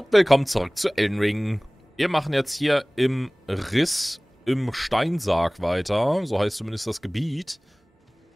Und willkommen zurück zu Elden Ring. Wir machen jetzt hier im Riss im Steinsarg weiter. So heißt zumindest das Gebiet.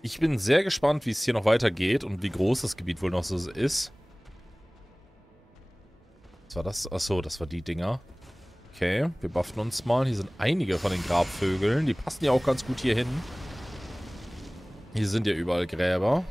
Ich bin sehr gespannt, wie es hier noch weitergeht und wie groß das Gebiet wohl noch so ist. Was war das? Achso, das war die Dinger. Okay, wir buffen uns mal. Hier sind einige von den Grabvögeln. Die passen ja auch ganz gut hier hin. Hier sind ja überall Gräber.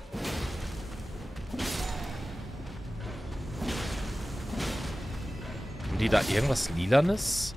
Die da irgendwas Lilanes?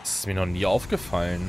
Das ist mir noch nie aufgefallen.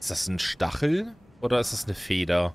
Ist das ein Stachel? Oder ist das eine Feder?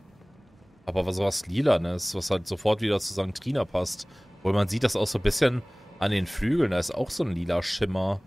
Aber was sowas Lilanes, was halt sofort wieder zu St. Trina passt. Obwohl man sieht das auch so ein bisschen an den Flügeln. Da ist auch so ein lila Schimmer.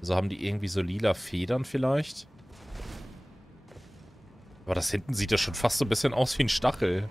Also haben die irgendwie so lila Federn vielleicht? Aber das hinten sieht ja schon fast so ein bisschen aus wie ein Stachel.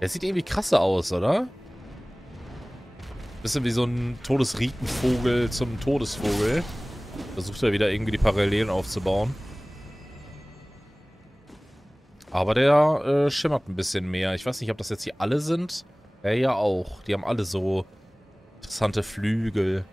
Der sieht irgendwie krasser aus, oder? Bisschen wie so ein Todesriekenvogel zum Todesvogel. Versucht er wieder irgendwie die Parallelen aufzubauen. Aber der äh, schimmert ein bisschen mehr. Ich weiß nicht, ob das jetzt hier alle sind. Ja, ja auch. Die haben alle so interessante Flügel.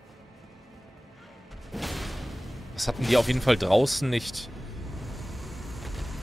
Das hatten die auf jeden Fall draußen nicht.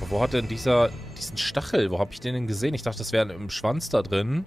Aber wo hat denn dieser diesen Stachel? Wo habe ich den denn gesehen? Ich dachte, das wäre im Schwanz da drin.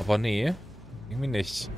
Aber nee. Irgendwie nicht.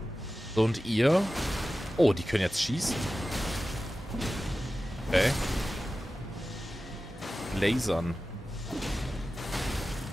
So, und ihr? Oh, die können jetzt schießen. Okay. Lasern.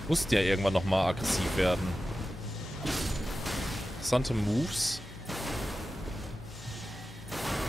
Mussten ja irgendwann nochmal aggressiv werden. Interessante Moves.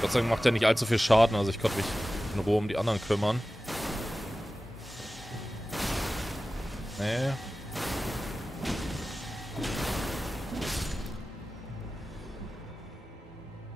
Gott sei Dank macht er nicht allzu viel Schaden, also ich konnte mich in Ruhe um die anderen kümmern. Nee,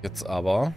Jetzt aber.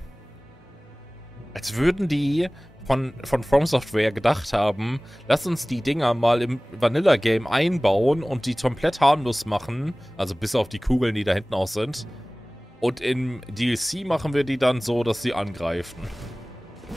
Als würden die von, von From Software gedacht haben, lass uns die Dinger mal im Vanilla-Game einbauen und die komplett harmlos machen. Also bis auf die Kugeln, die da hinten auch sind. Und im DLC machen wir die dann so, dass sie angreifen.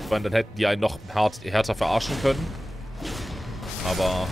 Ich meine, dann hätten die einen noch hart, härter verarschen können. Aber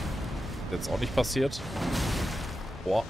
jetzt auch nicht passiert. Boah.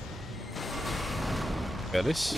Ehrlich?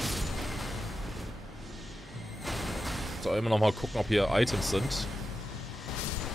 Immer noch mal gucken, ob hier Items sind.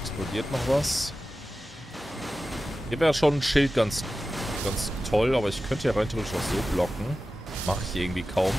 Explodiert noch was. Hier wäre schon ein Schild ganz, ganz toll, aber ich könnte ja rein theoretisch auch so blocken. Mache ich irgendwie kaum.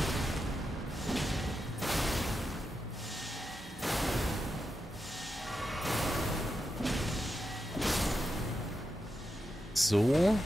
So.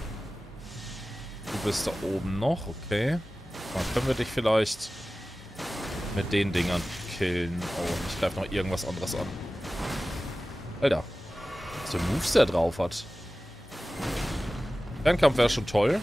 Du bist da oben noch, okay. Dann können wir dich vielleicht mit den Dingern killen. Oh, ich greife noch irgendwas anderes an. Alter. Was für Moves der drauf hat. Fernkampf wäre schon toll.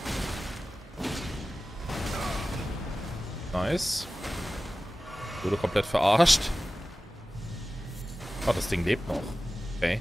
Nice. Wurde komplett verarscht. Ah, das Ding lebt noch. Okay.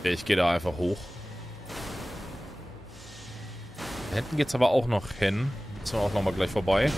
Okay, ich gehe da einfach hoch. Da hinten geht's aber auch noch hin. Müssen wir auch nochmal gleich vorbei.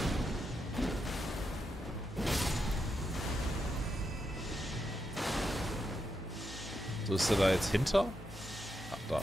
So ist er da jetzt hinter? Ah, da.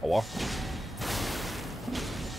Aua.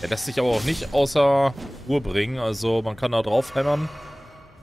Er lässt sich aber auch nicht außer Ruhe bringen. Also man kann da drauf hämmern.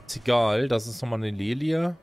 Ist egal. Das ist nochmal eine Lelie.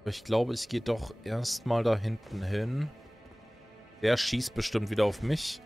Aber ich glaube, ich gehe doch erstmal da hinten hin. Der schießt bestimmt wieder auf mich.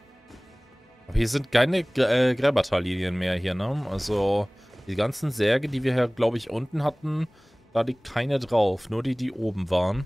Aber hier sind keine äh, Gräbertallinien mehr hier, ne? Also die ganzen Särge, die wir hier, glaube ich, unten hatten, da liegt keine drauf. Nur die, die oben waren.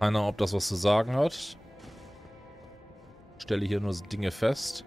Keiner, ob das was zu sagen hat. Stelle hier nur Dinge fest.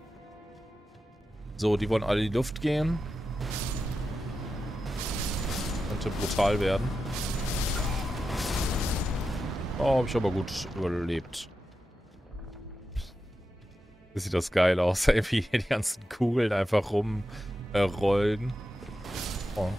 So, die wollen alle in die Luft gehen. Könnte brutal werden. Oh, habe ich aber gut überlebt. Sieht das geil aus, wie hier die ganzen Kugeln einfach rumrollen. Äh, oh.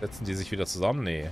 Setzen die sich wieder zusammen? Nee.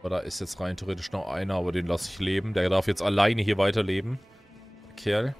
Aber da ist jetzt rein theoretisch noch einer, aber den lasse ich leben. Der darf jetzt alleine hier weiterleben. Kerl.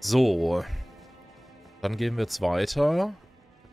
So. Dann gehen wir jetzt weiter.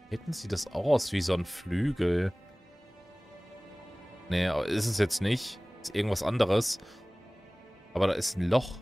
Hinten sieht das auch aus wie so ein Flügel. Nee, ist es jetzt nicht. Ist irgendwas anderes. Aber da ist ein Loch.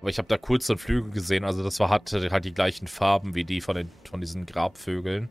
Aber ich habe da kurz so Flügel gesehen. Also das war, hatte halt die gleichen Farben wie die von, den, von diesen Grabvögeln.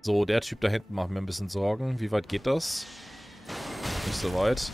So, der Typ da hinten macht mir ein bisschen Sorgen. Wie weit geht das? Nicht so weit.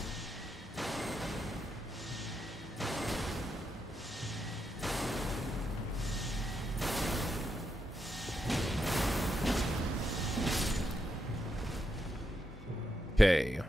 Okay.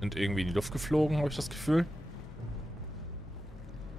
Sind irgendwie in die Luft geflogen, habe ich das Gefühl.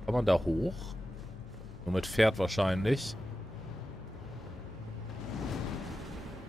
Kann man da hoch? Nur mit Pferd wahrscheinlich.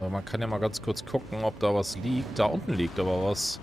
Aber man kann ja mal ganz kurz gucken, ob da was liegt. Da unten liegt aber was.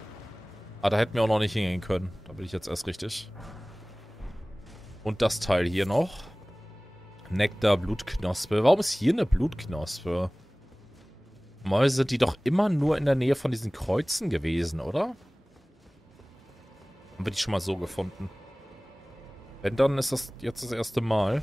Ah, da hätten wir auch noch nicht hingehen können. Da bin ich jetzt erst richtig. Und das Teil hier noch. Nektar, Blutknospe. Warum ist hier eine Blutknospe? Mal sind die doch immer nur in der Nähe von diesen Kreuzen gewesen, oder? Haben wir die schon mal so gefunden? Wenn, dann ist das jetzt das erste Mal.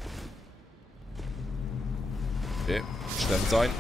Okay, schnell sein.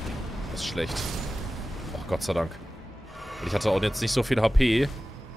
Das ist schlecht. Ach, Gott sei Dank. Ich hatte auch jetzt nicht so viel HP.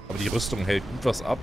Aber die Rüstung hält gut was ab.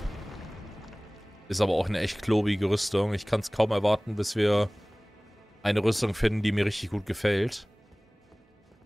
Ist aber auch eine echt klobige Rüstung. Ich kann es kaum erwarten, bis wir eine Rüstung finden, die mir richtig gut gefällt.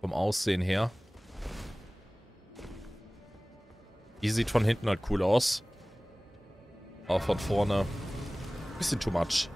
Vom Aussehen her. Die sieht von hinten halt cool aus. Aber von vorne bisschen too much.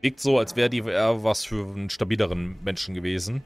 Wirkt so, als wäre die eher was für einen stabileren Menschen gewesen.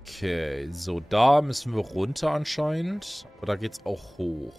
Okay, so, da müssen wir runter anscheinend. Aber da geht's auch hoch.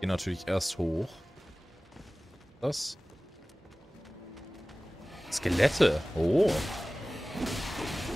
Gehen natürlich erst hoch das? Skelette. Oh.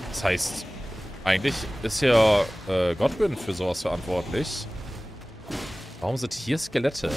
Das heißt, eigentlich ist ja äh, Godwin für sowas verantwortlich. Warum sind hier Skelette?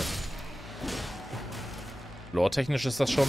Lore-technisch ist das schon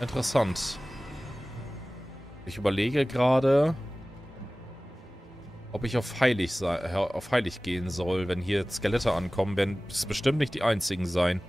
interessant. Ich überlege gerade, ob ich auf heilig, sei, auf heilig gehen soll, wenn hier Skelette ankommen. Werden es bestimmt nicht die einzigen sein.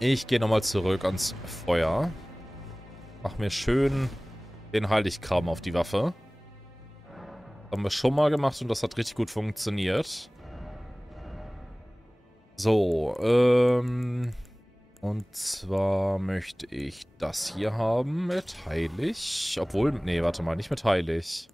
Ich gehe nochmal zurück ans Feuer. Mach mir schön den Heiligkram auf die Waffe. haben wir schon mal gemacht und das hat richtig gut funktioniert. So, ähm... Und zwar möchte ich das hier haben mit heilig. Obwohl, nee, warte mal, nicht mit heilig.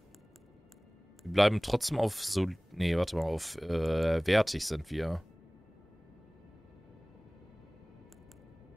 Wir bleiben trotzdem auf so... Nee, warte mal, auf äh, wertig sind wir.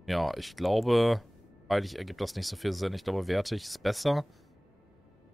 Ja, ich glaube, heilig ergibt das nicht so viel Sinn. Ich glaube, wertig ist besser.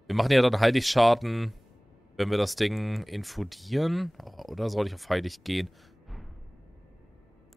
Wir machen ja dann Heiligschaden, wenn wir das Ding infudieren. Oh, oder soll ich auf heilig gehen?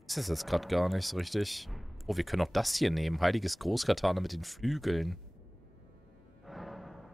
Ist das jetzt gerade gar nicht so richtig. Oh, wir können auch das hier nehmen. Heiliges Großkatana mit den Flügeln.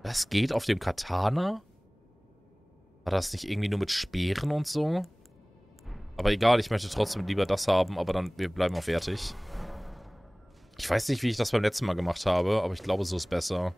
Das geht auf dem Katana? War das nicht irgendwie nur mit Speeren und so? Aber egal, ich möchte trotzdem lieber das haben, aber dann, wir bleiben auf wertig. Ich weiß nicht, wie ich das beim letzten Mal gemacht habe, aber ich glaube, so ist besser.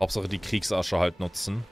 Hauptsache die Kriegsasche halt nutzen.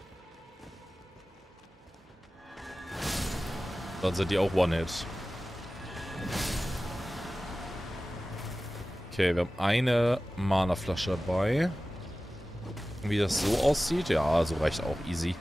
Dann sind die auch One-Hit. Okay, wir haben eine Mana-Flasche dabei. Wie das so aussieht? Ja, so reicht auch easy.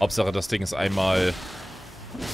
Hauptsache, das Ding ist einmal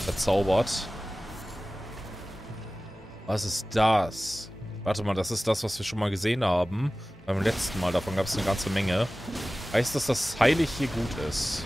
verzaubert. Was ist das? Warte mal, das ist das, was wir schon mal gesehen haben. Beim letzten Mal, davon gab es eine ganze Menge. Heißt das, dass heilig hier gut ist?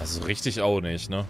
Also richtig auch nicht, ne?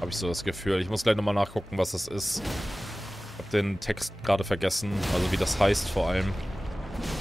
Habe ich so das Gefühl. Ich muss gleich nochmal nachgucken, was das ist. Ich habe den Text gerade vergessen. Also wie das heißt vor allem.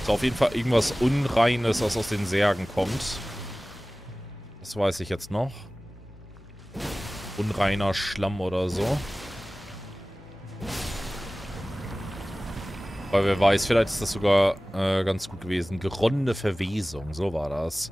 Ist auf jeden Fall irgendwas Unreines, was aus den Särgen kommt. Das weiß ich jetzt noch unreiner Schlamm oder so. Weil wer weiß, vielleicht ist das sogar äh, ganz gut gewesen. Geronnene Verwesung, so war das.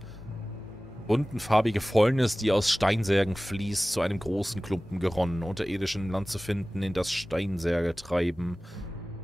Buntenfarbige Fäulnis, die aus Steinsärgen fließt, zu einem großen Klumpen geronnen, unterirdisch im Land zu finden, in das Steinsärge treiben.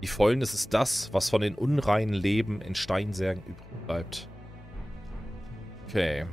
Die Fäulnis ist das, was von den unreinen Leben in Steinsärgen übrig bleibt. Okay.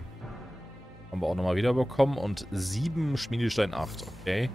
Haben wir auch nochmal wiederbekommen. Und sieben Schmiedestein 8. Okay.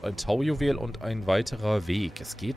Ein Taujuwel und ein weiterer Weg. Es geht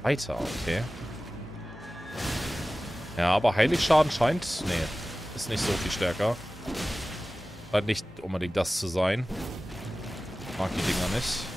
weiter. Okay. Ja, aber Heiligschaden scheint... Nee, ist nicht so viel stärker. Scheint nicht unbedingt das zu sein. Mag die Dinger nicht.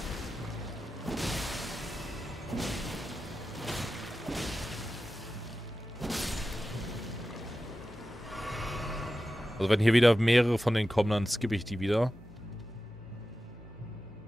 Also wenn hier wieder mehrere von denen kommen, dann skippe ich die wieder.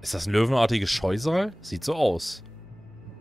Ist das ein löwenartiges Scheusal? Sieht so aus.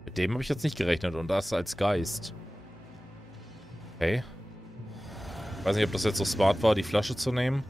Mit dem habe ich jetzt nicht gerechnet und das als Geist. Okay. Ich weiß nicht, ob das jetzt so smart war, die Flasche zu nehmen.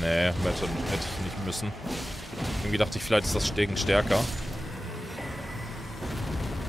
Nee, hätte, hätte ich nicht müssen. Irgendwie dachte ich, vielleicht ist das Ding stärker.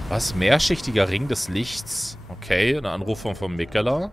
Was? Mehrschichtiger Ring des Lichts. Okay, eine Anrufung von Mikela.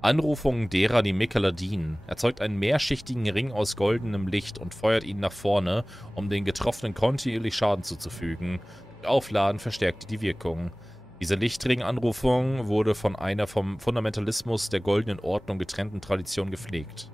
Anrufungen derer, die Mikela dienen. Erzeugt einen mehrschichtigen Ring aus goldenem Licht und feuert ihn nach vorne, um den Getroffenen kontinuierlich Schaden zuzufügen. Aufladen verstärkt die Wirkung. Diese Lichtring-Anrufung wurde von einer vom Fundamentalismus der goldenen Ordnung getrennten Tradition gepflegt.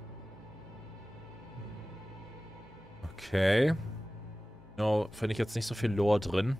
Okay. Ja, finde ich jetzt nicht so viel Lore drin.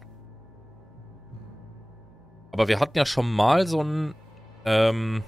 Aber wir hatten ja schon mal so ein, ähm,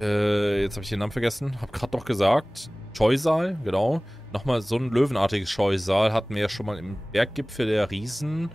äh, jetzt habe ich den Namen vergessen, hab gerade noch gesagt, Scheusal, genau. Nochmal so ein löwenartiges Scheusal hatten wir ja schon mal im Berggipfel der Riesen.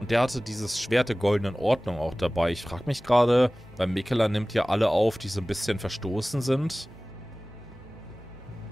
Und der hatte dieses Schwert der goldenen Ordnung auch dabei. Ich frage mich gerade, weil Mikela nimmt ja alle auf, die so ein bisschen verstoßen sind.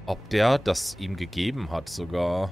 Ob der das ihm gegeben hat sogar.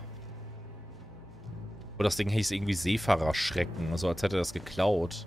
Oder das Ding hieß irgendwie Seefahrerschrecken. So als hätte er das geklaut.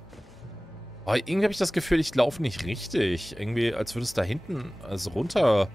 Aber irgendwie habe ich das Gefühl, ich laufe nicht richtig. Irgendwie, als würde es da hinten, also runter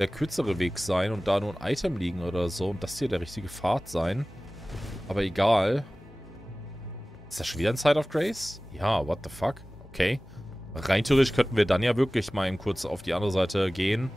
der kürzere Weg sein und da nur ein Item liegen oder so. Und das hier der richtige Pfad sein. Aber egal. Ist das schon wieder ein Side of Grace? Ja, what the fuck? Okay. Rein theoretisch könnten wir dann ja wirklich mal eben kurz auf die andere Seite gehen.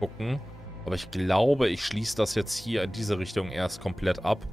Gucken. Aber ich glaube, ich schließe das jetzt hier in diese Richtung erst komplett ab.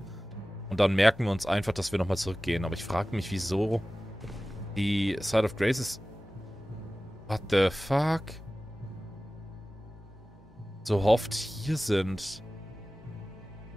Und dann merken wir uns einfach, dass wir nochmal zurückgehen. Aber ich frage mich, wieso die Side of Grace ist... What the fuck? So oft hier sind.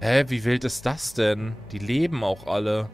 Hä, wie wild ist das denn? Die leben auch alle.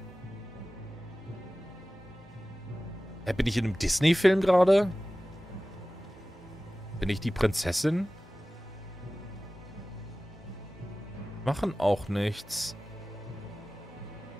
Hä, bin ich in einem Disney-Film gerade? Bin ich die Prinzessin? Machen auch nichts.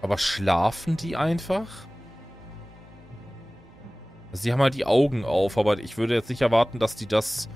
Aber schlafen die einfach? Also die haben halt die Augen auf, aber ich würde jetzt nicht erwarten, dass die das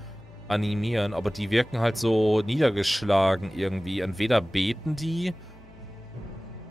animieren. Aber die wirken halt so niedergeschlagen irgendwie. Entweder beten die...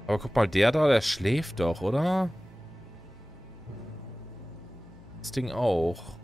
Aber guck mal, der da, der schläft doch, oder? Das Ding auch.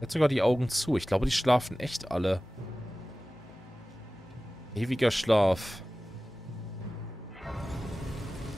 Jetzt sogar die Augen zu. Ich glaube, die schlafen echt alle. Ewiger Schlaf.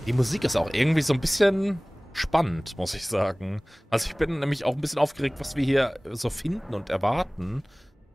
Die Musik ist auch irgendwie so ein bisschen spannend, muss ich sagen. Also ich bin nämlich auch ein bisschen aufgeregt, was wir hier so finden und erwarten.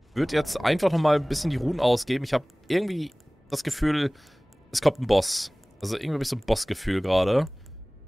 Ich würde jetzt einfach nochmal ein bisschen die Runen ausgeben. Ich habe irgendwie das Gefühl, es kommt ein Boss. Also irgendwie habe ich so ein Bossgefühl gerade.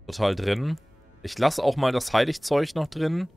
Total drin. Ich lasse auch mal das Heiligzeug noch drin.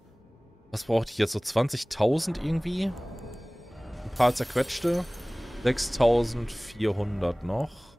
Was brauchte ich jetzt? So 20.000 irgendwie? Ein paar zerquetschte. 6.400 noch.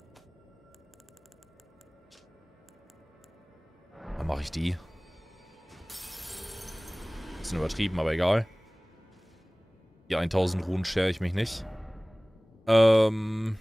Dann mache ich die. Bisschen übertrieben, aber egal. Die 1000 Ruhen schere ich mich nicht. Ähm,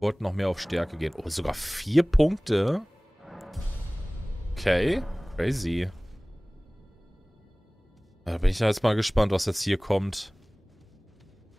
wollten noch mehr auf Stärke gehen. Oh, sogar vier Punkte. Okay, crazy. Da bin ich jetzt mal gespannt, was jetzt hier kommt.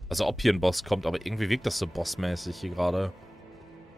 Also ob hier ein Boss kommt, aber irgendwie wirkt das so bossmäßig hier gerade.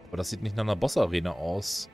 Aber das sieht nicht nach einer Boss-Arena aus.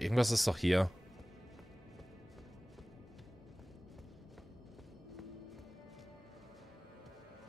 Irgendwas ist doch hier.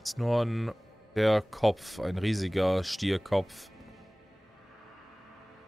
Ist nur ein der Kopf, ein riesiger Stierkopf.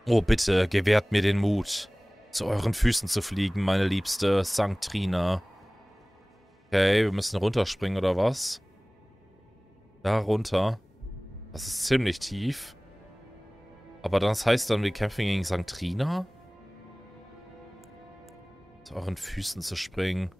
Oh, bitte, gewährt mir den Mut, zu euren Füßen zu fliegen, meine liebste Sanctrina. Okay, wir müssen runterspringen, oder was? Da runter. Das ist ziemlich tief. Aber das heißt dann, wir kämpfen gegen St. Zu euren Füßen zu springen.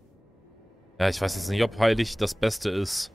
Ja, ich weiß jetzt nicht, ob heilig das Beste ist.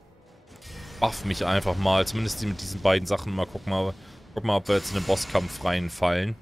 Buff mich einfach mal. Zumindest mit diesen beiden Sachen mal. Guck mal, guck mal ob wir jetzt in den Bosskampf reinfallen.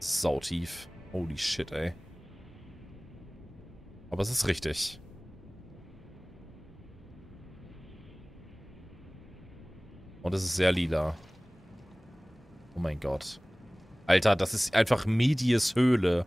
Sautief. Holy shit, ey. Aber es ist richtig. Und es ist sehr lila. Oh mein Gott. Alter, das ist einfach Medies Höhle.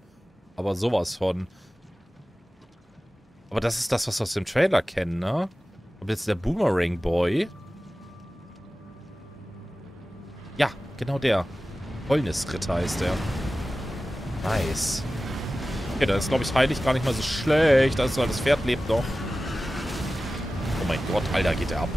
Aber sowas von. Aber das ist das, was wir aus dem Trailer kennen, ne? Ob jetzt der Boomerang Boy. Ja, genau der. Wollnisritter heißt der. Nice. Okay, da ist, glaube ich, heilig gar nicht mal so schlecht. Also, das Pferd lebt noch. Oh mein Gott, Alter, geht der ab.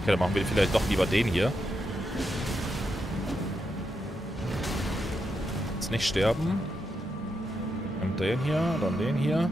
Okay, dann machen wir vielleicht doch lieber den hier. Nicht sterben. Und den hier, dann den hier.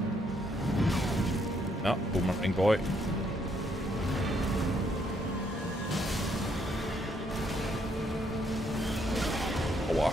Ja, Boomerang Boy. Aua.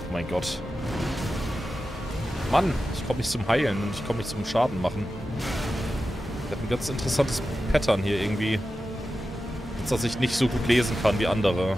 Oh mein Gott. Mann, ich komme nicht zum Heilen und ich komme nicht zum Schaden machen. Der hat ein ganz interessantes Pattern hier irgendwie. Das ich nicht so gut lesen kann wie andere.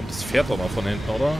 Und das Pferd doch mal von hinten, oder?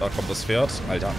Da kommt das Pferd. Alter.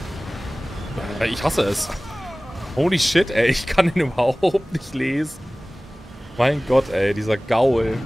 Ich hasse es. Holy shit, ey. Ich kann ihn überhaupt nicht lesen. Mein Gott, ey. Dieser Gaul.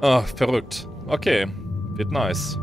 Ah, verrückt. Okay. Wird nice.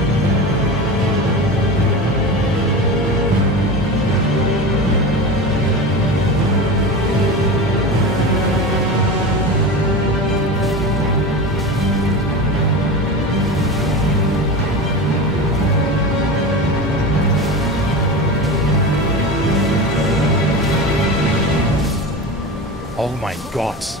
Mein Gott.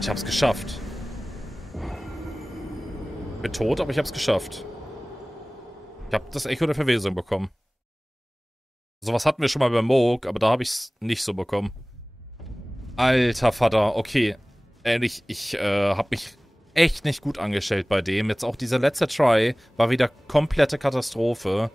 Ich hab's geschafft. Bin tot, aber ich hab's geschafft. Ich hab das Echo der Verwesung bekommen. Sowas hatten wir schon mal beim Moog, aber da habe ich's nicht so bekommen. Alter Vater, okay. Ehrlich, ich äh, habe mich echt nicht gut angestellt bei dem. Jetzt auch dieser letzte Try war wieder komplette Katastrophe.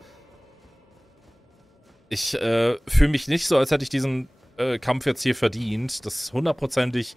Ich äh, fühle mich nicht so, als hätte ich diesen äh, Kampf jetzt hier verdient. Das ist hundertprozentig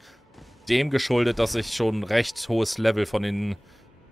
dem geschuldet, dass ich schon recht hohes Level von den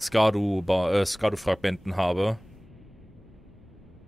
Skadu-Fragmenten äh, habe.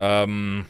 Ähm,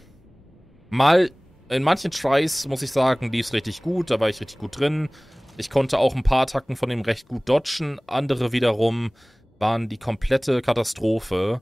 mal in manchen Tries, muss ich sagen, lief es richtig gut. Da war ich richtig gut drin. Ich konnte auch ein paar Attacken von dem recht gut dodgen. Andere wiederum waren die komplette Katastrophe.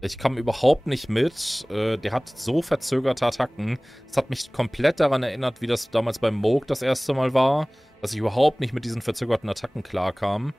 Ich kam überhaupt nicht mit. Äh, der hat so verzögerte Attacken. Es hat mich komplett daran erinnert, wie das damals beim Moog das erste Mal war. Dass ich überhaupt nicht mit diesen verzögerten Attacken klarkam.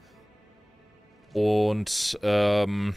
Und, ähm...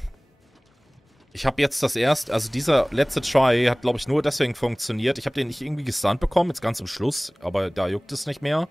Ich habe jetzt das erste, also dieser letzte Try hat, glaube ich, nur deswegen funktioniert. Ich habe den nicht irgendwie gestunt bekommen, jetzt ganz am Schluss, aber da juckt es nicht mehr.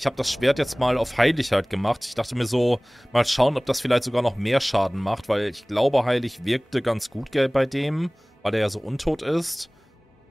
Ich habe das Schwert jetzt mal auf Heiligkeit gemacht. Ich dachte mir so, mal schauen, ob das vielleicht sogar noch mehr Schaden macht, weil ich glaube, Heilig wirkte ganz gut bei dem, weil er ja so untot ist.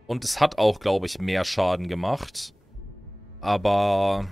Und es hat auch, glaube ich, mehr Schaden gemacht. Aber,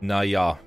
naja.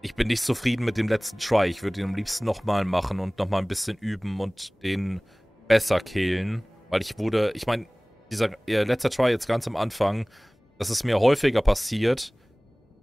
Ich bin nicht zufrieden mit dem letzten Try. Ich würde ihn am liebsten nochmal machen und nochmal ein bisschen üben und den besser killen. Weil ich wurde, ich meine, dieser äh, letzte Try jetzt ganz am Anfang das ist mir häufiger passiert,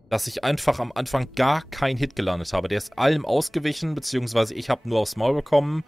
dass ich einfach am Anfang gar keinen Hit gelandet habe. Der ist allem ausgewichen, beziehungsweise ich habe nur aufs Maul bekommen.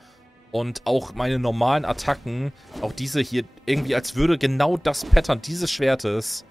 Und auch meine normalen Attacken, auch diese hier, irgendwie als würde genau das Pattern dieses Schwertes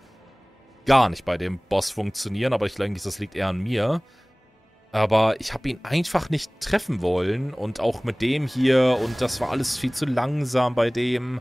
gar nicht bei dem Boss funktionieren. Aber ich denke, das liegt eher an mir. Aber ich habe ihn einfach nicht treffen wollen. Und auch mit dem hier. Und das war alles viel zu langsam bei dem.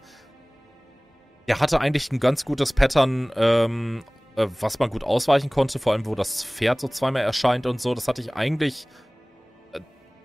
Der hatte eigentlich ein ganz gutes Pattern, ähm, äh, was man gut ausweichen konnte, vor allem wo das Pferd so zweimal erscheint und so. Das hatte ich eigentlich äh,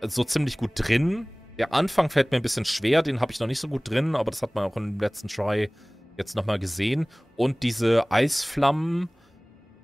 so ziemlich gut drin. Der Anfang fällt mir ein bisschen schwer, den habe ich noch nicht so gut drin, aber das hat man auch im letzten Try jetzt nochmal gesehen. Und diese Eisflammen,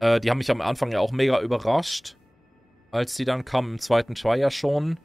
äh, die haben mich am Anfang ja auch mega überrascht, als die dann kamen, im zweiten Try ja schon.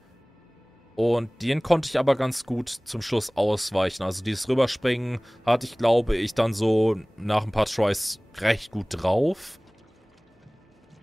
Und den konnte ich aber ganz gut zum Schluss ausweichen. Also dieses Rüberspringen hatte ich, glaube ich, dann so nach ein paar Tries recht gut drauf.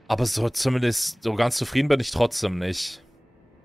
Aber so zumindest so ganz zufrieden bin ich trotzdem nicht.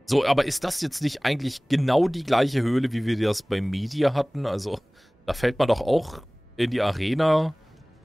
So, aber ist das jetzt nicht eigentlich genau die gleiche Höhle, wie wir das bei Media hatten? Also, da fällt man doch auch in die Arena.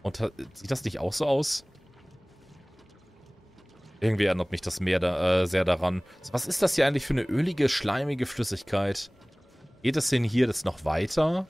Und sieht das nicht auch so aus? Irgendwie erinnert mich das mehr da, äh, sehr daran. Was ist das hier eigentlich für eine ölige, schleimige Flüssigkeit? Geht es denn hier das noch weiter?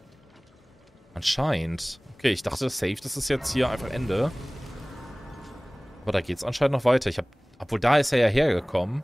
Anscheinend. Okay, ich dachte, safe, das ist jetzt hier einfach Ende. Aber da geht es anscheinend noch weiter. Ich habe, obwohl da ist er ja hergekommen.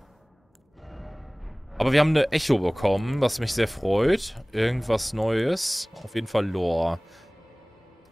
Aber wir haben eine Echo bekommen, was mich sehr freut. Irgendwas Neues. Auf jeden Fall Lore.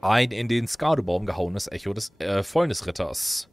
Ein in den Skadebaum gehauenes Echo des äh, Fäulnisritters.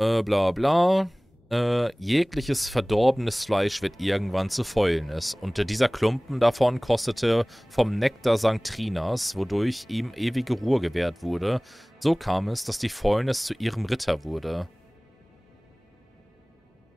Äh, bla bla. Äh, jegliches verdorbenes Fleisch wird irgendwann zu Fäulnis. Und dieser Klumpen davon kostete vom Nektar St. Trinas, wodurch ihm ewige Ruhe gewährt wurde. So kam es, dass die Fäulnis zu ihrem Ritter wurde.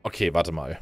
Okay, warte mal.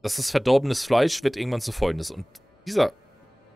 Das ist verdorbenes Fleisch wird irgendwann zu Fäulnis. Und dieser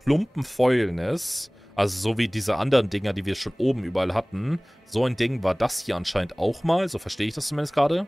Klumpen Fäulnis also so wie diese anderen Dinger, die wir schon oben überall hatten. So ein Ding war das hier anscheinend auch mal. So verstehe ich das zumindest gerade.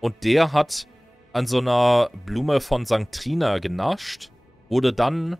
Und der hat an so einer Blume von St. Trina genascht. Wurde dann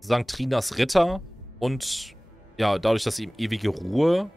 St. Trinas Ritter. Und ja, dadurch, dass ihm ewige Ruhe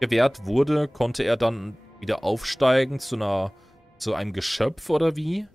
gewährt wurde, konnte er dann wieder aufsteigen zu einer zu einem Geschöpf oder wie?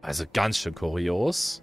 Also ganz schön kurios.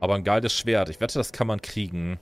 Aber ein geiles Schwert. Ich wette, das kann man kriegen.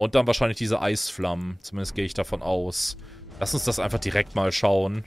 Und dann wahrscheinlich diese Eisflammen. Zumindest gehe ich davon aus. Lass uns das einfach direkt mal schauen.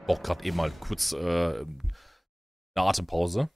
Ich brauche gerade eben mal kurz äh, eine Atempause.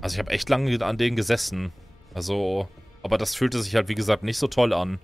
Also ich habe echt lange an denen gesessen. Also, aber das fühlte sich halt wie gesagt nicht so toll an.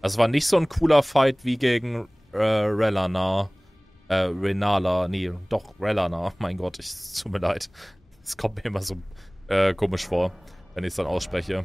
Also war nicht so ein cooler Fight wie gegen äh, Relana. Äh, Renala. Nee, doch, Relana. Mein Gott, ich, es tut mir leid. Es kommt mir immer so äh, komisch vor, wenn ich es dann ausspreche.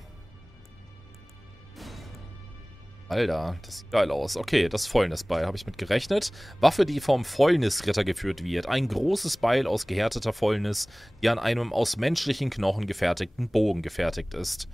Alter, das sieht geil aus. Okay, das Fäulnisbeil habe ich mit gerechnet. Waffe, die vom Fäulnisritter geführt wird. Ein großes Beil aus gehärteter Fäulnis, die an einem aus menschlichen Knochen gefertigten Bogen gefertigt ist.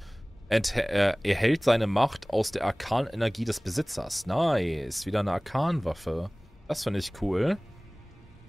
Ent er erhält seine Macht aus der Arkanenergie des Besitzers. Nice, wieder eine Arkanwaffe. Das finde ich cool.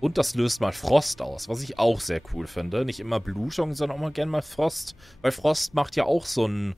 Und das löst mal Frost aus, was ich auch sehr cool finde. Nicht immer Blutung, sondern auch mal gerne mal Frost. Weil Frost macht ja auch so einen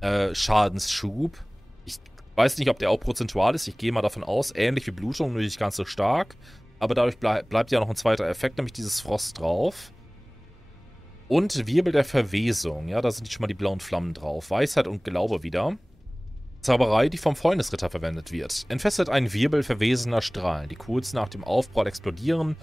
äh, Schadensschub. Weiß nicht, ob der auch prozentual ist. Ich gehe mal davon aus. Ähnlich wie Blutung, nur nicht ganz so stark. Aber dadurch bleib, bleibt ja noch ein zweiter Effekt, nämlich dieses Frost drauf. Und Wirbel der Verwesung. Ja, da sind schon mal die blauen Flammen drauf. Weisheit und Glaube wieder. Zauberei, die vom Fäulnisritter verwendet wird. Entfesselt einen Wirbel verwesener Strahlen, die kurz nach dem Aufprall explodieren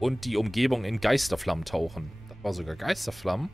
und die Umgebung in Geisterflammen tauchen. Das war sogar Geisterflammen.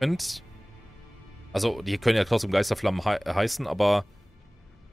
Und also, die können ja trotzdem Geisterflammen he heißen, aber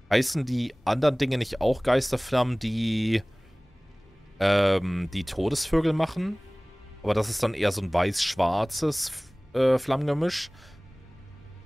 heißen die anderen Dinge nicht auch Geisterflammen, die ähm, die Todesvögel machen? Aber das ist dann eher so ein weiß-schwarzes äh, Flammengemisch.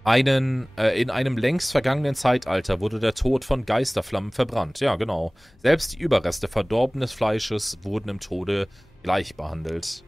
Einen, äh, in einem längst vergangenen Zeitalter wurde der Tod von Geisterflammen verbrannt. Ja, genau. Selbst die Überreste verdorbenes Fleisches wurden im Tode gleich behandelt.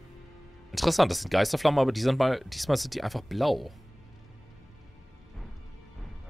Interessant, das sind Geisterflammen, aber diesmal, diesmal sind die einfach blau.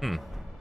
Hm,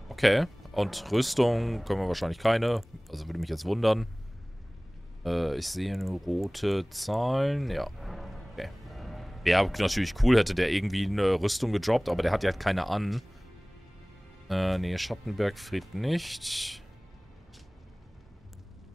okay. Und Rüstung können wir wahrscheinlich keine. Also würde mich jetzt wundern. Äh, ich sehe nur rote Zahlen. Ja, Wäre natürlich cool, hätte der irgendwie eine Rüstung gedroppt, aber der hat ja halt keine an. Äh, nee, Schattenbergfried nicht.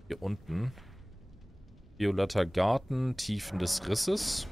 Hier unten. Violetter Garten, Tiefen des Risses.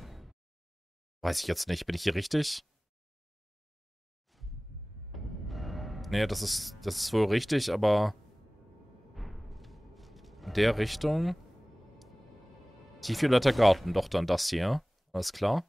Weiß ich jetzt nicht. Bin ich hier richtig? Nee, das ist, das ist wohl richtig, aber in der Richtung. Tiefvioletter Garten, doch dann das hier. Alles klar.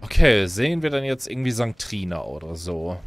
Okay, sehen wir dann jetzt irgendwie St. Trina oder so.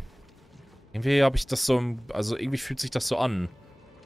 Irgendwie habe ich das so, also irgendwie fühlt sich das so an.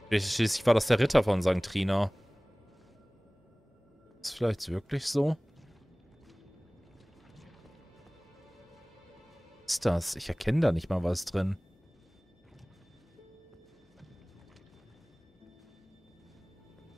Schließlich war das der Ritter von St. Trina. Ist vielleicht wirklich so? Ist das? Ich erkenne da nicht mal was drin.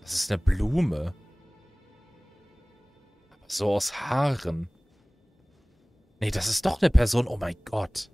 Das ist eine Blume. So aus Haaren. Nee, das ist doch eine Person. Oh mein Gott.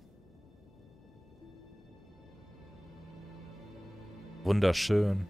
Wunderschön.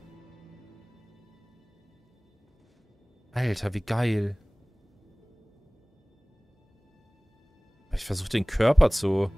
Alter, wie geil. Ich versuche den Körper zu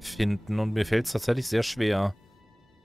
finden und mir fällt es tatsächlich sehr schwer.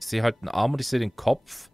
Ich sehe halt einen Arm und ich sehe den Kopf.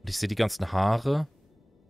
Und ich sehe die ganzen Haare.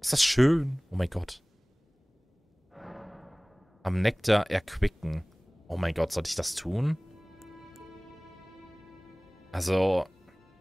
Ist das schön? Oh mein Gott. Am Nektar erquicken. Oh mein Gott, sollte ich das tun? Also,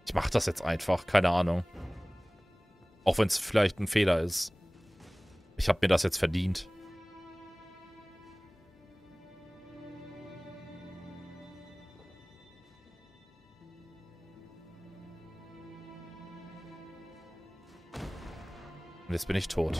ich mache das jetzt einfach. Keine Ahnung. Auch wenn es vielleicht ein Fehler ist. Ich habe mir das jetzt verdient. Und jetzt bin ich tot.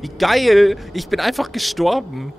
Wie geil! Ich bin einfach gestorben.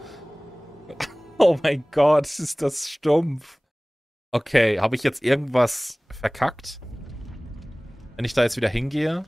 Oh mein Gott, ist das stumpf. Okay, habe ich jetzt irgendwas verkackt? Wenn ich da jetzt wieder hingehe?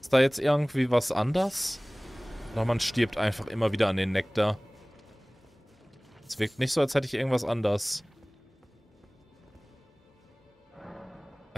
Ist da jetzt irgendwie was anders? Oder man stirbt einfach immer wieder an den Nektar. Es wirkt nicht so, als hätte ich irgendwas anders.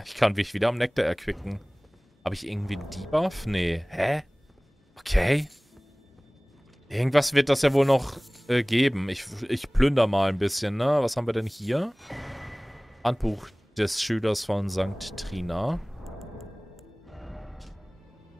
Ich kann mich wieder am Nektar erquicken. Habe ich irgendwie einen Debuff? Nee. Hä? Okay. Irgendwas wird das ja wohl noch äh, geben. Ich, ich plünder mal ein bisschen, ne? Was haben wir denn hier? Handbuch des Schülers von St. Trina.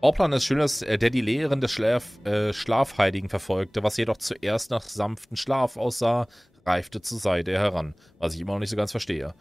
Bauplan des Schülers, äh, der die Lehren des Schlaf, äh, Schlafheiligen verfolgte, was jedoch zuerst nach sanften Schlaf aussah, reifte zur Seite heran. Was ich immer noch nicht so ganz verstehe.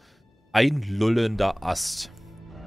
Einlullender Ast.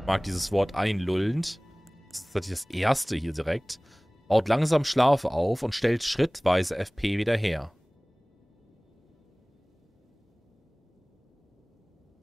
Ich mag dieses Wort einlullend. Das ist natürlich das erste hier direkt. Baut langsam Schlaf auf und stellt schrittweise FP wieder her.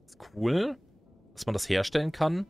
Ist cool, dass man das herstellen kann.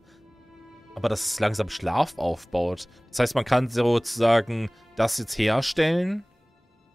Aber dass es langsam Schlaf aufbaut. Das heißt, man kann sozusagen das jetzt herstellen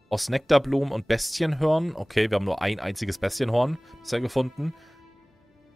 aus Nektarblumen und Bestienhörn. Okay, wir haben nur ein einziges Bestienhorn bisher gefunden.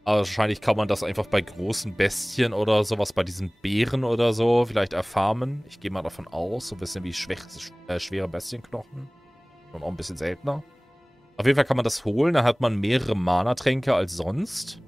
Aber wahrscheinlich kann man das einfach bei großen Bestien oder sowas, bei diesen Bären oder so, vielleicht erfarmen. Ich gehe mal davon aus, so ein bisschen wie schwach, äh, schwere Bestienknochen. Und auch ein bisschen seltener. Auf jeden Fall kann man das holen, dann hat man mehrere Mana-Tränke als sonst.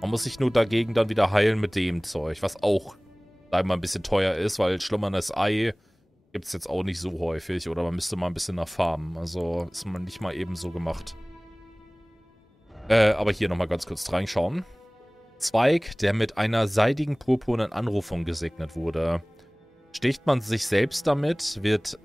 Man muss sich nur dagegen dann wieder heilen mit dem Zeug, was auch einmal ein bisschen teuer ist, weil schlummerndes Ei gibt es jetzt auch nicht so häufig oder man müsste mal ein bisschen nach. Also ist man nicht mal eben so gemacht. Äh, aber hier nochmal ganz kurz reinschauen. Zweig, der mit einer seidigen purpurnen Anrufung gesegnet wurde. Sticht man sich selbst damit, wird...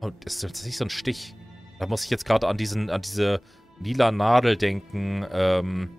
Oh, das ist nicht so ein Stich. Da muss ich jetzt gerade an diesen, an diese lila Nadel denken, ähm,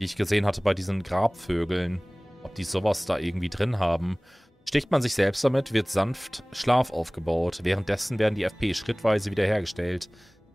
die ich gesehen hatte bei diesen Grabvögeln. Ob die sowas da irgendwie drin haben. Sticht man sich selbst damit, wird sanft Schlaf aufgebaut. Währenddessen werden die FP schrittweise wiederhergestellt.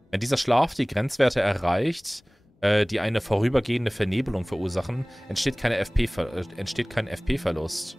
Wenn dieser Schlaf die Grenzwerte erreicht, äh, die eine vorübergehende Vernebelung verursachen, entsteht, keine FP äh, entsteht kein FP-Verlust.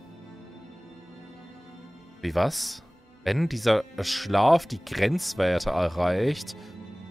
Wie was? Wenn dieser Schlaf die Grenzwerte erreicht,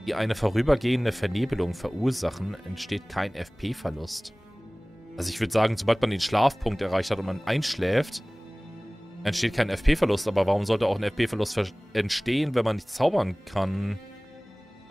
die eine vorübergehende Vernebelung verursachen, entsteht kein FP-Verlust. Also ich würde sagen, sobald man den Schlafpunkt erreicht hat und man einschläft, entsteht kein FP-Verlust. Aber warum sollte auch ein FP-Verlust entstehen, wenn man nicht zaubern kann?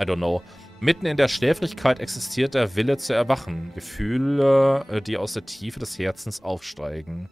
I don't know. Mitten in der Schläfrigkeit existiert der Wille zu erwachen. Gefühle, äh, die aus der Tiefe des Herzens aufsteigen.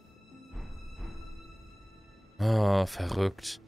Ah, verrückt.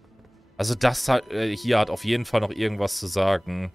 Also das hat, äh, hier hat auf jeden Fall noch irgendwas zu sagen.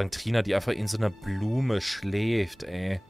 St. Trina, die einfach in so einer Blume schläft, ey.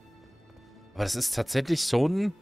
Aber das ist tatsächlich schon...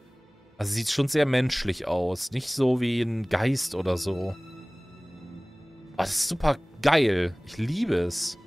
Also sieht schon sehr menschlich aus. Nicht so wie ein Geist oder so. Aber das ist super geil. Ich liebe es.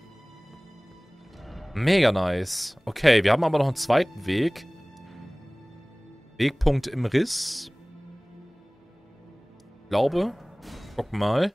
Mega nice. Okay, wir haben aber noch einen zweiten Weg. Wegpunkt im Riss. Ich glaube. Guck mal.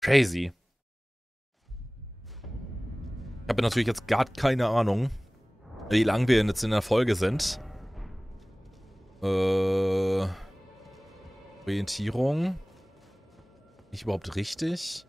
Crazy. Ich habe natürlich jetzt gar keine Ahnung, wie lang wir jetzt in der Folge sind. Äh, Orientierung. Nicht überhaupt richtig.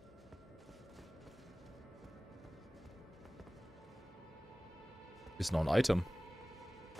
Ist noch ein Item.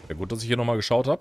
Ja gut, dass ich hier nochmal geschaut habe.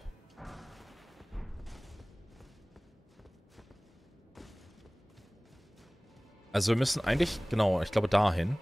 Also wir müssen eigentlich, genau, ich glaube dahin.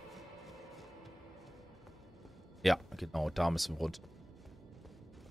Ja, genau, da müssen wir runter.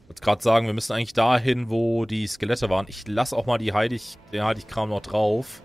Ich wollte gerade sagen, wir müssen eigentlich dahin, wo die Skelette waren. Ich lasse auch mal die Heilig, den Heiligkram noch drauf.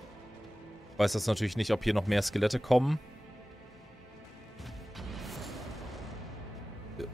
Ich weiß jetzt natürlich nicht, ob hier noch mehr Skelette kommen.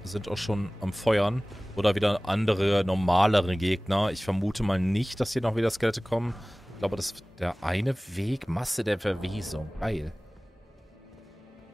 Sind auch schon am Feuern. Oder wieder andere, normalere Gegner. Ich vermute mal nicht, dass hier noch wieder Skelette kommen. Ich glaube, das ist der eine Weg. Masse der Verwesung. Geil.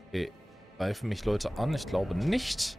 Okay. Greifen mich Leute an? Ich glaube nicht.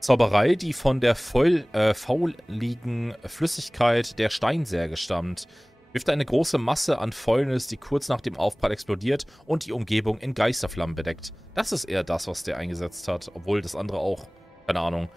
Zauberei, die von der voll, äh, fauligen Flüssigkeit der Steinsärge stammt. Wirft eine große Masse an Fäulnis, die kurz nach dem Aufprall explodiert und die Umgebung in Geisterflammen bedeckt. Das ist eher das, was der eingesetzt hat, obwohl das andere auch keine Ahnung.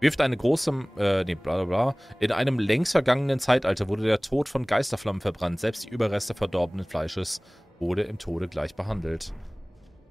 Wirft eine große, äh, nee, bla bla bla. In einem längst vergangenen Zeitalter wurde der Tod von Geisterflammen verbrannt. Selbst die Überreste verdorbenen Fleisches wurde im Tode gleich behandelt.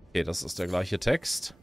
Okay, das ist der gleiche Text.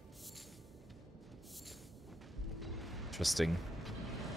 Interesting.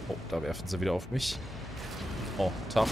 Oh, da werfen sie wieder auf mich. Oh, Tag.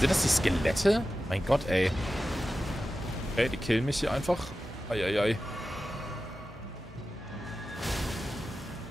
Sind das die Skelette? Mein Gott, ey. Okay, die killen mich hier einfach. Eieiei.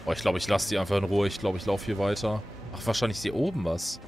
Oh, ich glaube, ich lasse die einfach in Ruhe. Ich glaube, ich laufe hier weiter. Ach, wahrscheinlich ist hier oben was.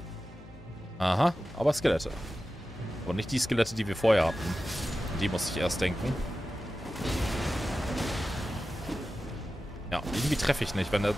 Aha, aber Skelette. Und nicht die Skelette, die wir vorher hatten. Die musste ich erst denken. Ja, irgendwie treffe ich nicht. Wenn er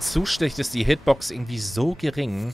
zusticht, ist die Hitbox irgendwie so gering.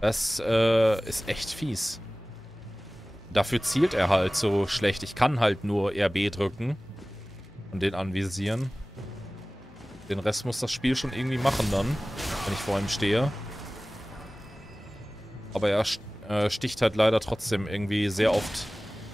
Das äh, ist echt fies. Dafür zielt er halt so schlecht. Ich kann halt nur RB drücken und den anvisieren. Den Rest muss das Spiel schon irgendwie machen dann, wenn ich vor ihm stehe. Aber er äh, sticht halt leider trotzdem irgendwie sehr oft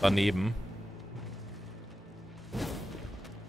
daneben.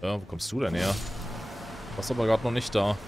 Ja, wo kommst du denn her? Du warst aber gerade noch nicht da.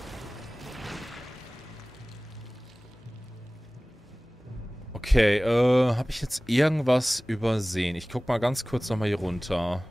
Okay, äh, habe ich jetzt irgendwas übersehen? Ich guck mal ganz kurz nochmal hier runter.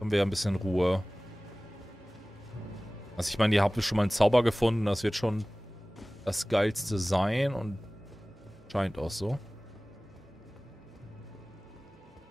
Haben wir ja ein bisschen Ruhe. Also ich meine, ihr habt schon mal einen Zauber gefunden. Das wird schon das Geilste sein und scheint auch so.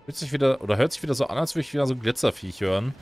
Hört sich wieder, oder hört sich wieder so an, als würde ich wieder so ein Glitzerviech hören.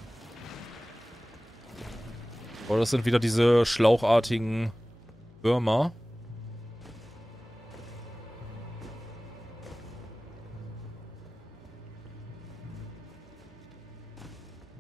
Oder das sind wieder diese schlauchartigen Würmer.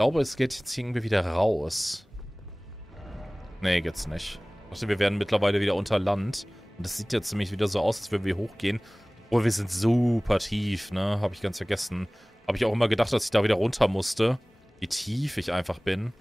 Glaube, es geht jetzt irgendwie wieder raus. Nee, geht's nicht. Ich dachte, wir werden mittlerweile wieder unter Land. Und das sieht jetzt nämlich wieder so aus, als würden wir hochgehen. Oh, wir sind super tief, ne? Habe ich ganz vergessen. Habe ich auch immer gedacht, dass ich da wieder runter musste. Wie tief ich einfach bin.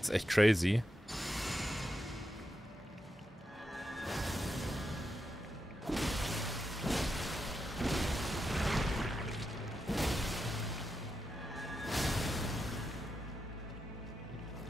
Das ist echt crazy.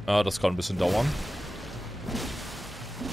Ah, das kann ein bisschen dauern.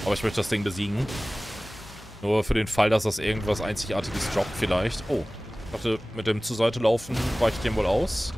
Aber ich möchte das Ding besiegen. Nur für den Fall, dass das irgendwas Einzigartiges droppt vielleicht. Oh, ich dachte, mit dem zur Seite laufen weiche ich dem wohl aus.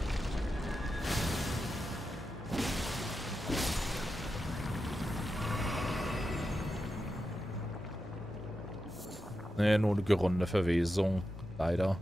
Ne, nur eine gerundete Verwesung. Leider.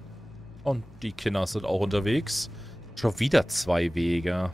Und die Kinder sind auch unterwegs. Schon wieder zwei Wege.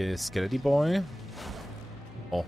Der Skelety Boy. Oh.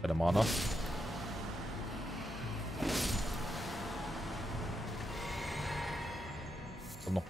Keine Mana.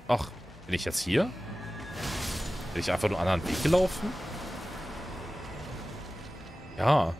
Ach, bin ich jetzt hier? Bin ich einfach nur einen anderen Weg gelaufen? Ja.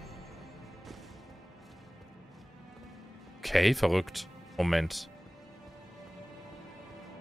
Okay, verrückt. Moment.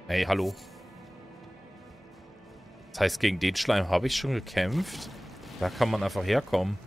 Hey, hallo. Das heißt, gegen den Schleim habe ich schon gekämpft. Da kann man einfach herkommen.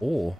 Oh.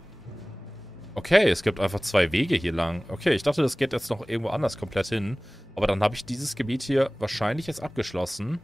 Okay, es gibt einfach zwei Wege hier lang. Okay, ich dachte, das geht jetzt noch irgendwo anders komplett hin. Aber dann habe ich dieses Gebiet hier wahrscheinlich jetzt abgeschlossen.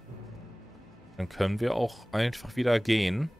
Dann können wir auch einfach wieder gehen.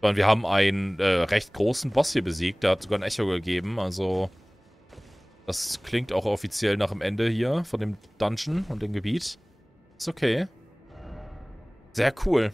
Und wir haben einen äh, recht großen Boss hier besiegt. Der hat sogar ein Echo gegeben. Also, das klingt auch offiziell nach dem Ende hier von dem Dungeon und dem Gebiet. Ist okay. Sehr cool.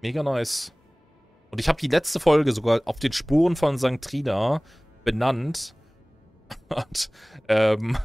Mega nice. Und ich habe die letzte Folge sogar auf den Spuren von St. Trina benannt. Und, ähm,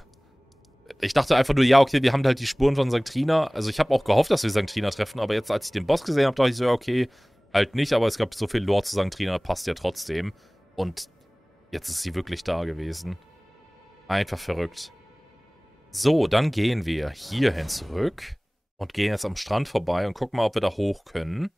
ich dachte einfach nur, ja, okay, wir haben halt die Spuren von St. Trina. Also ich habe auch gehofft, dass wir St. Trina treffen, aber jetzt, als ich den Boss gesehen habe, dachte ich so, ja, okay, halt nicht, aber es gab so viel Lore zu St. Trina, passt ja trotzdem. Und jetzt ist sie wirklich da gewesen. Einfach verrückt. So, dann gehen wir hierhin zurück. Und gehen jetzt am Strand vorbei und gucken mal, ob wir da hoch können.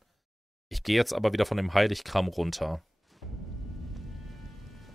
Ich gehe jetzt aber wieder von dem Heiligkram runter.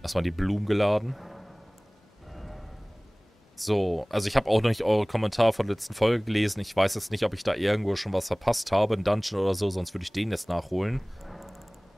Erstmal die Blumen geladen. So, also ich habe auch noch nicht eure Kommentare von der letzten Folge gelesen. Ich weiß jetzt nicht, ob ich da irgendwo schon was verpasst habe, ein Dungeon oder so, sonst würde ich den jetzt nachholen.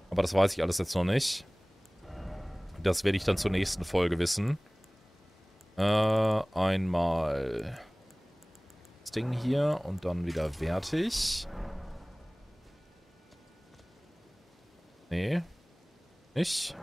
Aber das weiß ich alles jetzt noch nicht. Das werde ich dann zur nächsten Folge wissen. Äh, einmal Ding hier und dann wieder wertig. Nee. Nicht.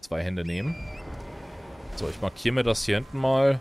Zwei Hände nehmen. So, ich markiere mir das hier hinten mal.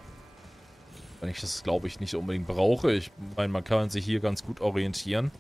Wenn ich das, glaube ich, nicht unbedingt brauche. Ich meine, man kann sich hier ganz gut orientieren.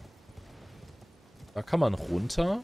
Da kann man runter.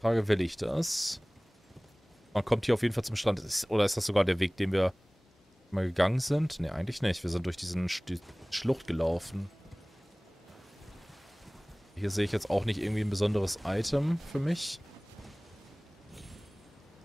Frage, will ich das? Man kommt hier auf jeden Fall zum Stand. Oder ist das sogar der Weg, den wir mal gegangen sind? Ne, eigentlich nicht. Wir sind durch diesen Sch Schlucht gelaufen. Hier sehe ich jetzt auch nicht irgendwie ein besonderes Item für mich.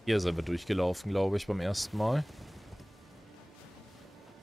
Hier sind wir durchgelaufen, glaube ich, beim ersten Mal.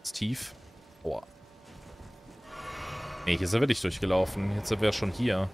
Ist tief. Boah. Ne, hier sind wir nicht durchgelaufen. Jetzt sind wir schon hier.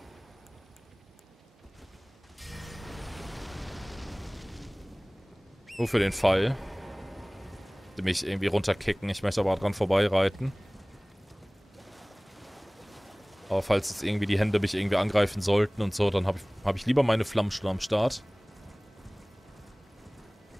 Nur für den Fall mich irgendwie runterkicken. Ich möchte aber dran vorbeireiten. Aber falls jetzt irgendwie die Hände mich irgendwie angreifen sollten und so, dann habe ich, hab ich lieber meine Flammen schon am Start.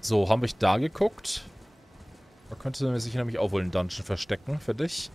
So, haben wir da geguckt? Da könnte sich nämlich auch wohl ein Dungeon verstecken für dich.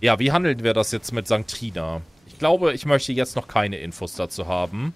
Ja, wie handeln wir das jetzt mit St. Trina? Ich glaube, ich möchte jetzt noch keine Infos dazu haben.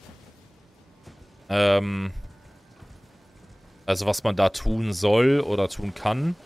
Ähm, also was man da tun soll oder tun kann.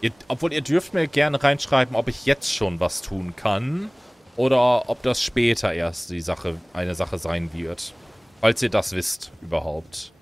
Ihr, obwohl ihr dürft mir gerne reinschreiben, ob ich jetzt schon was tun kann. Oder ob das später erst die Sache, eine Sache sein wird. Falls ihr das wisst, überhaupt.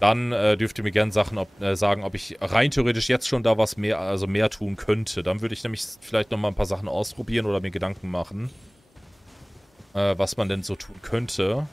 Dann äh, dürft ihr mir gerne Sachen ob, äh, sagen, ob ich rein theoretisch jetzt schon da was mehr, also mehr tun könnte. Dann würde ich nämlich vielleicht nochmal ein paar Sachen ausprobieren oder mir Gedanken machen. Äh, was man denn so tun könnte.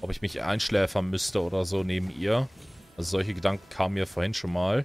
Ob ich mich einschläfern müsste oder so neben ihr. Also solche Gedanken kamen mir vorhin schon mal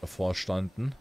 davor standen.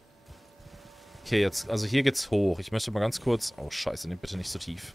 Okay, jetzt, also hier geht's hoch. Ich möchte mal ganz kurz... Oh, scheiße, nehmt bitte nicht so tief.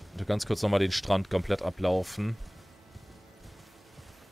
Ich möchte ganz kurz nochmal den Strand komplett ablaufen.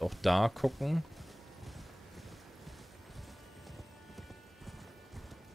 Auch da gucken.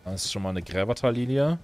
Da ist schon mal eine Gräbertallinie.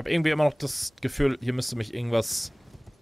Habe irgendwie immer noch das Gefühl, hier müsste mich irgendwas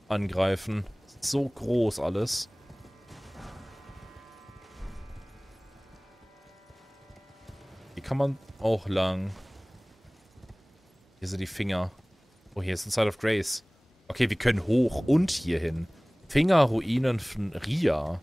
angreifen. So groß alles. kann man auch lang. Hier sind die Finger. Oh, hier ist ein Side of Grace. Okay, wir können hoch und hier hin. Fingerruinen von Ria.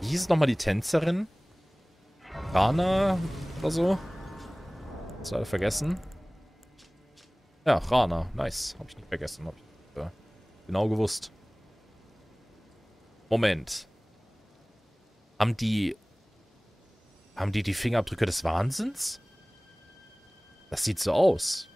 Wie hieß nochmal die Tänzerin? Rana oder so? Das leider vergessen. Ja, Rana. Nice. Hab ich nicht vergessen. Hab ich äh, genau gewusst. Moment. Haben die haben die die Fingerabdrücke des Wahnsinns? Das sieht so aus.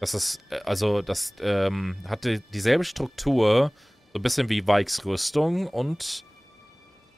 Das ist, äh, also, das ähm, hatte dieselbe Struktur, so ein bisschen wie Vikes Rüstung und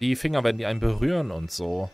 die Finger, wenn die einen berühren und so.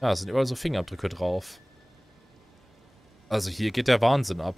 Ja, es sind überall so Fingerabdrücke drauf. Also hier geht der Wahnsinn ab.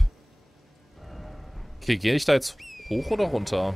Okay, gehe ich da jetzt hoch oder runter?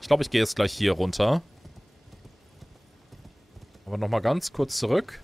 Ich glaube, ich gehe jetzt gleich hier runter. Aber nochmal ganz kurz zurück.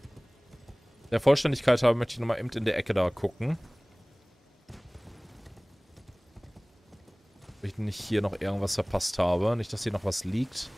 Der Vollständigkeit halber möchte ich nochmal eben in der Ecke da gucken. Ob ich nicht hier noch irgendwas verpasst habe. Nicht, dass hier noch was liegt.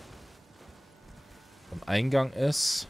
Am Eingang ist.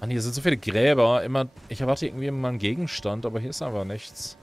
Mann, hier sind so viele Gräber. Immer, ich erwarte irgendwie immer einen Gegenstand, aber hier ist einfach nichts.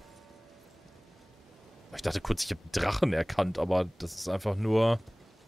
Ich dachte kurz, ich habe einen Drachen erkannt, aber das ist einfach nur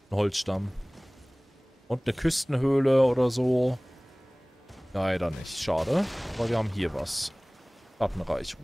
ein Holzstamm. Und eine Küstenhöhle oder so. Leider nicht. Schade. Aber wir haben hier was. Schattenreichruhe.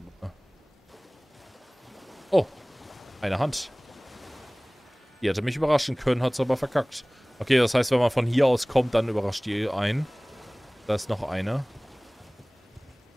Oh. Eine Hand. Die hätte mich überraschen können, hat es aber verkackt. Okay, das heißt, wenn man von hier aus kommt, dann überrascht die ein. Da ist noch eine.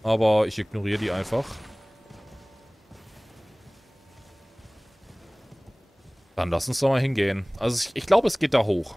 Aber ich ignoriere die einfach. Dann lass uns doch mal hingehen. Also ich, ich glaube, es geht da hoch.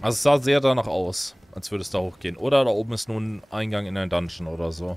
Also es sah sehr danach aus, als würde es da hochgehen. Oder da oben ist nun ein Eingang in ein Dungeon oder so.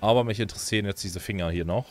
Aber mich interessieren jetzt diese Finger hier noch.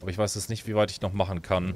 Aber ich weiß jetzt nicht, wie weit ich noch machen kann.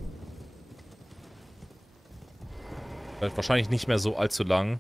Wahrscheinlich nicht mehr so allzu lang.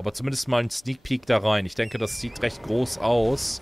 Aber zumindest mal ein Sneak Peek da rein. Ich denke, das sieht recht groß aus.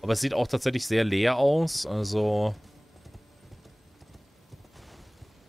Aber es sieht auch tatsächlich sehr leer aus. Also...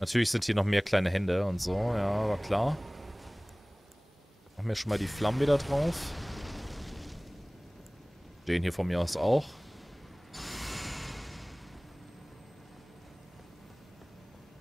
Natürlich sind hier noch mehr kleine Hände und so, ja, war klar. Machen wir schon mal die Flammen wieder drauf. Den hier von mir aus auch.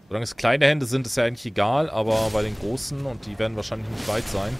Solange es kleine Hände sind, ist ja eigentlich egal, aber bei den großen, und die werden wahrscheinlich nicht weit sein.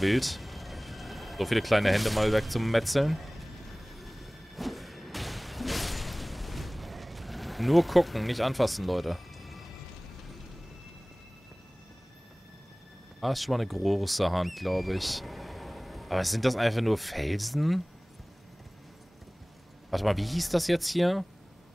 Wild. So viele kleine Hände mal weg zum Metzeln. Nur gucken, nicht anfassen, Leute. Ah, ist schon mal eine große Hand, glaube ich. Aber sind das einfach nur Felsen? Warte mal, wie hieß das jetzt hier?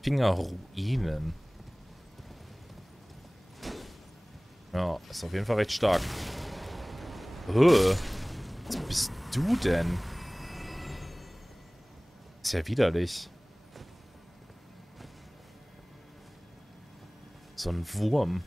Fingerruinen. Ja, ist auf jeden Fall recht stark. Was bist du denn? Ist ja widerlich. So ein Wurm.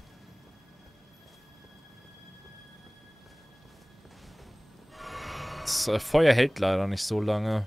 Das äh, Feuer hält leider nicht so lange.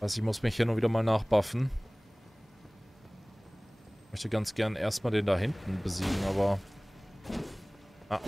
Also ich muss mich hier nur wieder mal nachbuffen. Ich möchte ganz gern erstmal den da hinten besiegen, aber... Ah.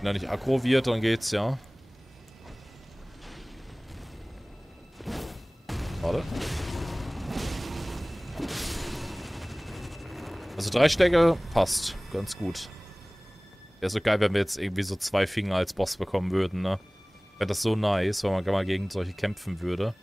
Wenn er nicht aggro wird, dann geht's, ja. Warte. Also drei Stecke passt. Ganz gut. Wäre so geil, wenn wir jetzt irgendwie so zwei Finger als Boss bekommen würden, ne? Wäre das so nice, wenn man mal gegen solche kämpfen würde.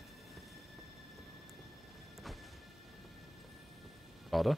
Schade.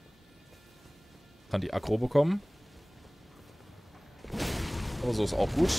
Kann die Aggro bekommen. Aber so ist auch gut.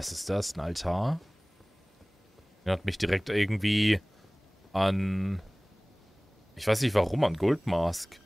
Was ist das? Ein Altar? Erinnert mich direkt irgendwie an... Ich weiß nicht warum, an Goldmask.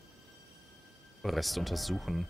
Rest untersuchen.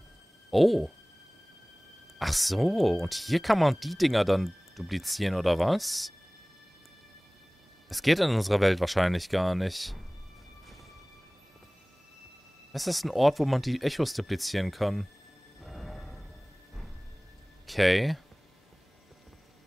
Oh. Ach so, und hier kann man die Dinger dann duplizieren, oder was? Das geht in unserer Welt wahrscheinlich gar nicht. Das ist ein Ort, wo man die Echos duplizieren kann. Okay.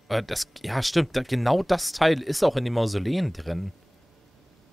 Äh, das, ja, stimmt. Da, genau das Teil ist auch in den Mausoleen drin.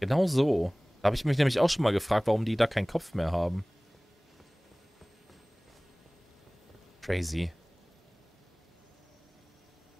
Genau so. Da habe ich mich nämlich auch schon mal gefragt, warum die da keinen Kopf mehr haben. Crazy.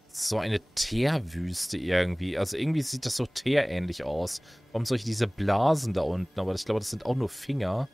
So eine Teerwüste irgendwie. Also irgendwie sieht das so teerähnlich aus. Warum solche diese Blasen da unten? Aber ich glaube, das sind auch nur Finger.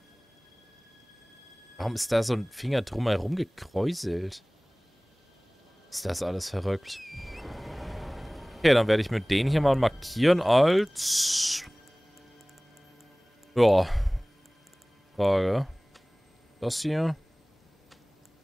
Warum ist da so ein Finger drumherum gekräuselt? Ist das alles verrückt? Okay, dann werde ich mir den hier mal markieren als... Ja. Frage. Das hier.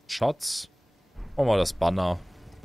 Schatz. Machen wir das Banner.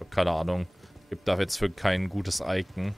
keine Ahnung. Gibt da jetzt für kein gutes Icon.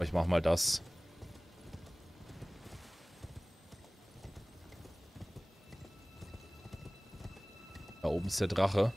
Ich mach mal das. Oben ist der Drache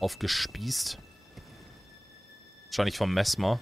aufgespießt. Wahrscheinlich vom Messmer.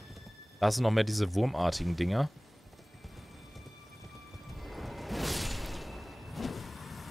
Da sind noch mehr diese wurmartigen Dinger.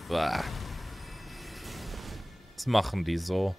Bah. Was machen die so?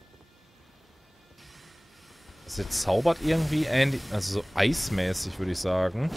Das jetzt zaubert irgendwie ähnlich, also so eismäßig würde ich sagen.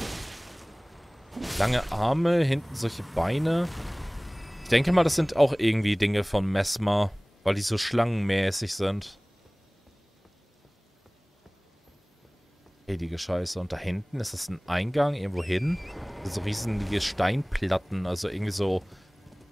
Lange Arme, hinten solche Beine. Denke mal, das sind auch irgendwie Dinge von Mesmer, weil die so schlangenmäßig sind. Heilige Scheiße. Und da hinten ist das ein Eingang irgendwo hin. So riesige Steinplatten. Also irgendwie so,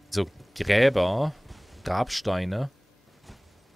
so Gräber. Grabsteine.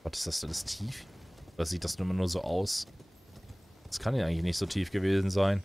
Gott, ist das das tief? Oder sieht das nur, nur so aus? Das kann ja eigentlich nicht so tief gewesen sein.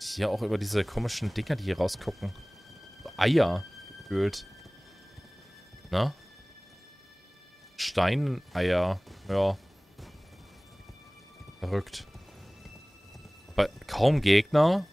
Hier auch über diese komischen Dinger, die hier rausgucken. Eier gefühlt. Na? Steineier. Ja. Verrückt. Aber kaum Gegner.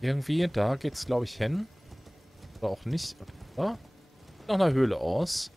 Irgendwie, da geht's, glaube ich, hin. Oder auch nicht. Oder? Nach einer Höhle aus.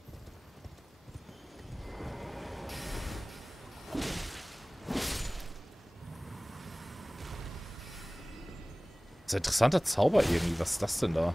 Ist ein interessanter Zauber irgendwie. Was ist das denn da?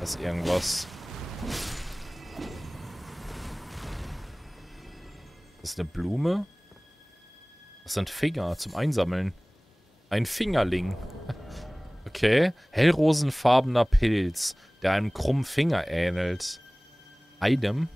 Das ist irgendwas. Das ist eine Blume. Das sind Finger zum Einsammeln. Ein Fingerling. okay. Hellrosenfarbener Pilz, der einem krummen Finger ähnelt. Item.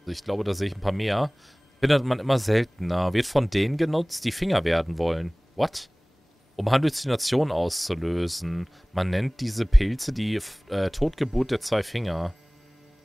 Also ich glaube, da sehe ich ein paar mehr. Findet man immer seltener. Wird von denen genutzt, die Finger werden wollen. What? Um Halluzination auszulösen. Man nennt diese Pilze die äh, Totgeburt der zwei Finger.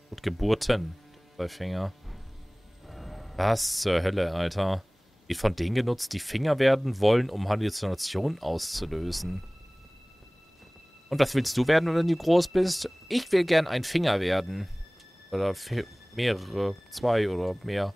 Totgeburten. Zwei Finger. Was zur Hölle, Alter? Wird von denen genutzt, die Finger werden wollen, um Halluzinationen auszulösen. Und was willst du werden, wenn du groß bist? Ich will gern ein Finger werden. Oder mehrere, zwei oder mehr.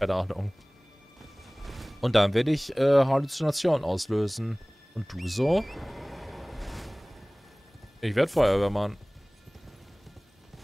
Keine Ahnung. Und dann werde ich äh, Halluzination auslösen. Und du so? Ich werde Feuerwehrmann.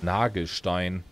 Nagelstein.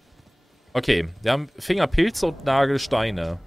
Okay, wir haben Fingerpilze und Nagelsteine.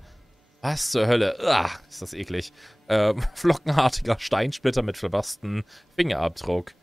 Was zur Hölle? Ugh, ist das eklig. Ähm, flockenartiger Steinsplitter mit verbasten Fingerabdruck.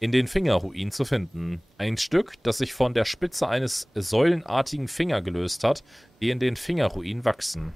In den Fingerruin zu finden. Ein Stück, das sich von der Spitze eines säulenartigen Finger gelöst hat, die in den Fingerruin wachsen.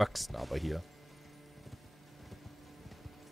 Wachsen aber hier.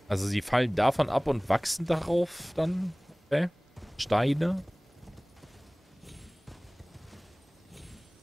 Also sie fallen davon ab und wachsen darauf dann? Okay. Steine.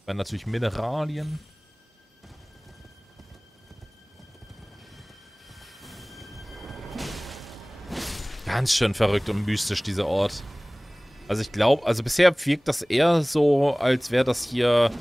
Dann natürlich Mineralien. Ganz schön verrückt und mystisch, dieser Ort. Also ich glaube, also bisher wirkt das eher so, als wäre das hier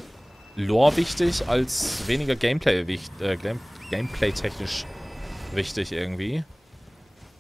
Lore wichtig, als weniger Gameplay äh, Gameplay-technisch wichtig irgendwie.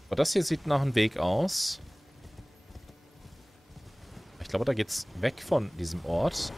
Aber das hier sieht nach einem Weg aus. Ich glaube, da geht's weg von diesem Ort.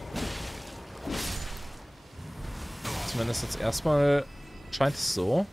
Zumindest jetzt erstmal scheint es so.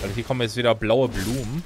Weil hier kommen jetzt wieder blaue Blumen.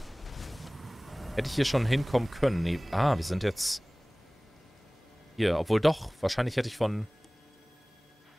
Hätte ich hier schon hinkommen können. Nee. Ah, wir sind jetzt... Hier, obwohl doch. Wahrscheinlich hätte ich von...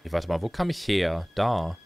Nee, warte mal, wo kam ich her? Da.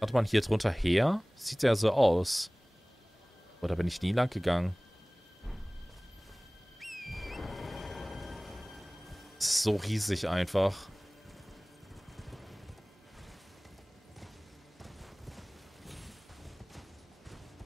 Warte mal, hier drunter her? Sieht ja so aus. Oder bin ich nie lang gegangen? So riesig einfach.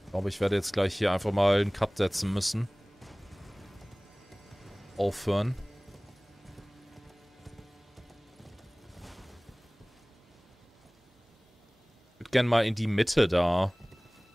Ich glaube, ich werde jetzt gleich hier einfach mal einen Cut setzen müssen. Aufhören. Würde gerne mal in die Mitte da.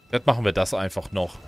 Vielleicht machen wir das einfach noch.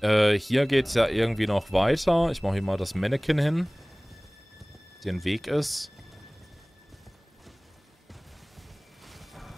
Äh, hier geht es ja irgendwie noch weiter. Ich mache hier mal das Mannequin hin. Der ein Weg ist.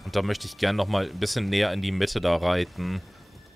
Und da möchte ich gerne nochmal ein bisschen näher in die Mitte da reiten.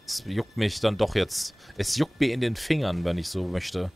Es juckt mich dann doch jetzt. Es juckt mir in den Fingern, wenn ich so möchte.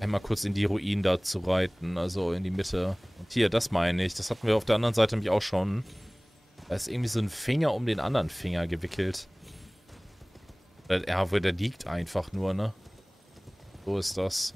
Einmal kurz in die Ruinen da zu reiten, also in die Mitte. Und hier, das meine ich. Das hatten wir auf der anderen Seite nämlich auch schon. Da ist irgendwie so ein Finger um den anderen Finger gewickelt. Ja, wo der liegt einfach nur, ne? So ist das.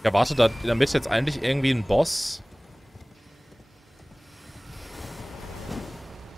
Ich erwarte da Mitte jetzt eigentlich irgendwie einen Boss.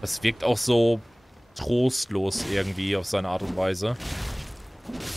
Das wirkt auch so trostlos irgendwie auf seine Art und Weise.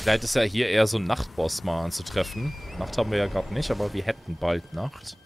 Vielleicht ist ja hier eher so ein Nachtboss mal anzutreffen. Nacht haben wir ja gerade nicht, aber wir hätten bald Nacht.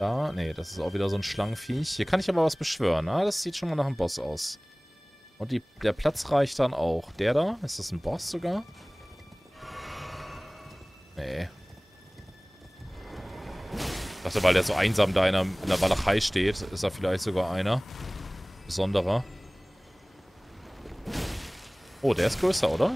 Da, nee, das ist auch wieder so ein Schlangenviech. Hier kann ich aber was beschwören. Ah, das sieht schon mal nach einem Boss aus. Und die, der Platz reicht dann auch. Der da? Ist das ein Boss sogar? Nee. Ich dachte, weil der so einsam da in der, in der Walachei steht, ist er vielleicht sogar einer. Besonderer. Oh, der ist größer, oder?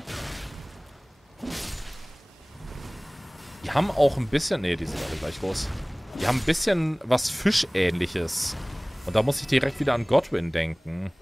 Die haben auch ein bisschen... Nee, die sind alle gleich groß. Die haben ein bisschen was Fischähnliches. Und da muss ich direkt wieder an Godwin denken.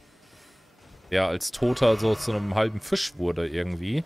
Der als Toter so zu einem halben Fisch wurde irgendwie.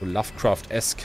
So Lovecraft-esque.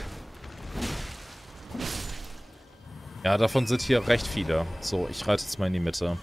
Ja, davon sind hier recht viele. So, ich reite jetzt mal in die Mitte.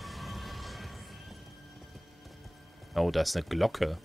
Oh, da ist eine Glocke.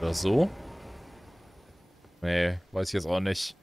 Oder so? Nee, weiß ich jetzt auch nicht.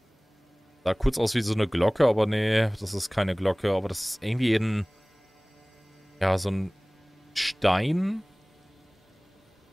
Sah kurz aus wie so eine Glocke, aber nee, das ist keine Glocke. Aber das ist irgendwie ein... Ja, so ein Stein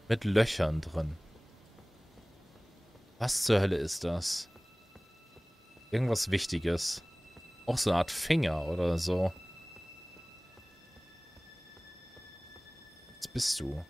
mit Löchern drin. Was zur Hölle ist das? Irgendwas Wichtiges. Auch so eine Art Finger oder so. Was bist du?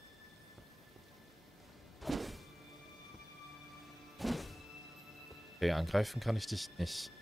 Okay, angreifen kann ich dich nicht.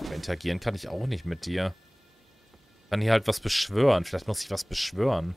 Aber interagieren kann ich auch nicht mit dir. Kann hier halt was beschwören. Vielleicht muss ich was beschwören.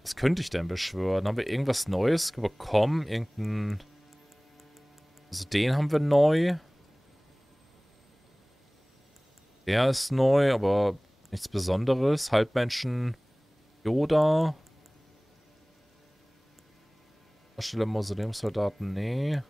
Was könnte ich denn beschwören? Haben wir irgendwas Neues bekommen? Irgendein... Also den haben wir neu. Der ist neu, aber nichts Besonderes. Halbmenschen Yoda. Darsteller Mausoleumssoldaten, nee.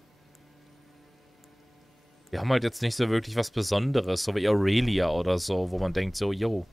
Die haben halt jetzt nicht so wirklich was Besonderes, so wie Aurelia oder so, wo man denkt so, yo.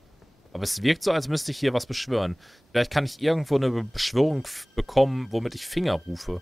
Aber es wirkt so, als müsste ich hier was beschwören. Vielleicht kann ich irgendwo eine Beschwörung bekommen, womit ich Finger rufe.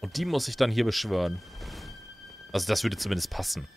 Und die muss ich dann hier beschwören. Also das würde zumindest passen.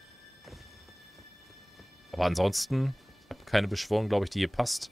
Aber ansonsten, ich habe keine Beschwörung, glaube ich, die hier passt.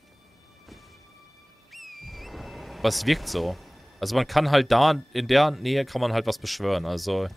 Aber es wirkt so. Also man kann halt da, in der Nähe kann man halt was beschwören. Also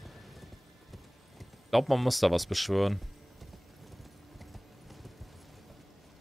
ich glaube, man muss da was beschwören.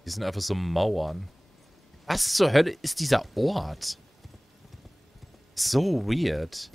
Die sind einfach so Mauern. Was zur Hölle ist dieser Ort? So weird.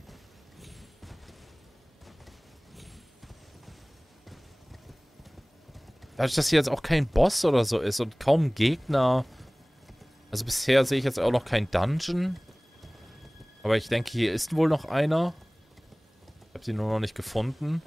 Dadurch, dass hier jetzt auch kein Boss oder so ist und kaum Gegner. Also bisher sehe ich jetzt auch noch kein Dungeon. Aber ich denke, hier ist wohl noch einer. Ich habe sie nur noch nicht gefunden.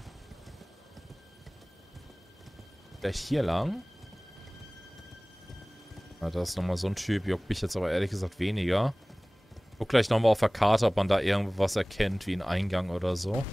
Vielleicht hier lang? Na, da ist nochmal so ein Typ. Juckt mich jetzt aber ehrlich gesagt weniger. Guck gleich nochmal auf der Karte, ob man da irgendwas erkennt, wie ein Eingang oder so.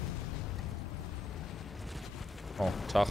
Oh, Tag.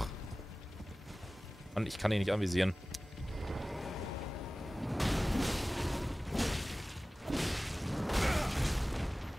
Mann, ich kann ihn nicht anvisieren.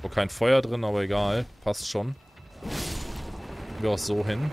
Wo kein Feuer drin, aber egal. Passt schon. Wir auch so hin.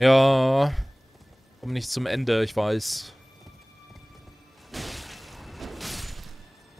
Ja. Komm nicht zum Ende, ich weiß.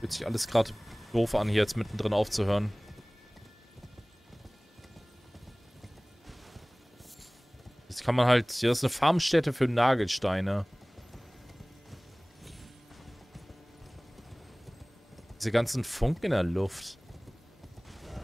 Fühlt sich alles gerade doof an, hier jetzt mittendrin aufzuhören. Jetzt kann man halt... Hier ist eine Farmstätte für Nagelsteine. Diese ganzen Funken in der Luft.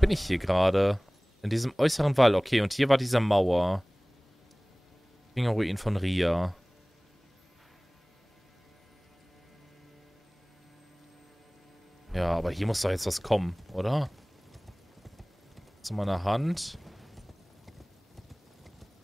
Bin ich hier gerade? In diesem äußeren Wall. Okay, und hier war diese Mauer. Fingerruin von Ria. Ja, aber hier muss doch jetzt was kommen, oder? Zu meiner Hand.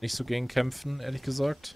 Nicht so gegen kämpfen, ehrlich gesagt.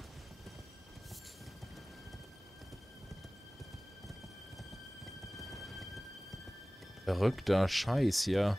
Verrückter Scheiß hier.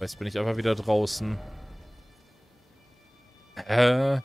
Jetzt bin ich einfach wieder draußen. Äh.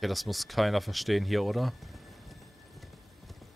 Ja, das muss keiner verstehen hier, oder?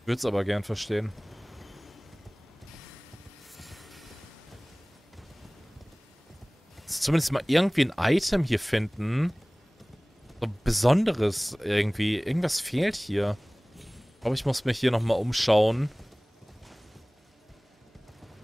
Würde es aber gern verstehen. Zumindest mal irgendwie ein Item hier finden. So Besonderes irgendwie. Irgendwas fehlt hier. Ich glaube, ich muss mich hier nochmal umschauen.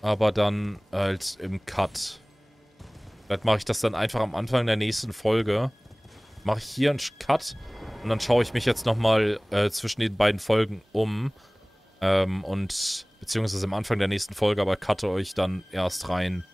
Aber dann halt im Cut. Vielleicht mache ich das dann einfach am Anfang der nächsten Folge. Mache ich hier einen Cut und dann schaue ich mich jetzt nochmal äh, zwischen den beiden Folgen um. Ähm, und beziehungsweise am Anfang der nächsten Folge, aber cutte euch dann erst rein,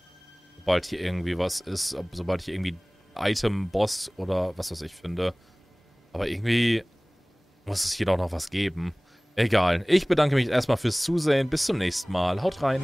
sobald hier irgendwie was ist, sobald ich irgendwie Item, Boss oder was weiß ich finde. Aber irgendwie muss es hier doch noch was geben. Egal. Ich bedanke mich erstmal fürs Zusehen. Bis zum nächsten Mal. Haut rein.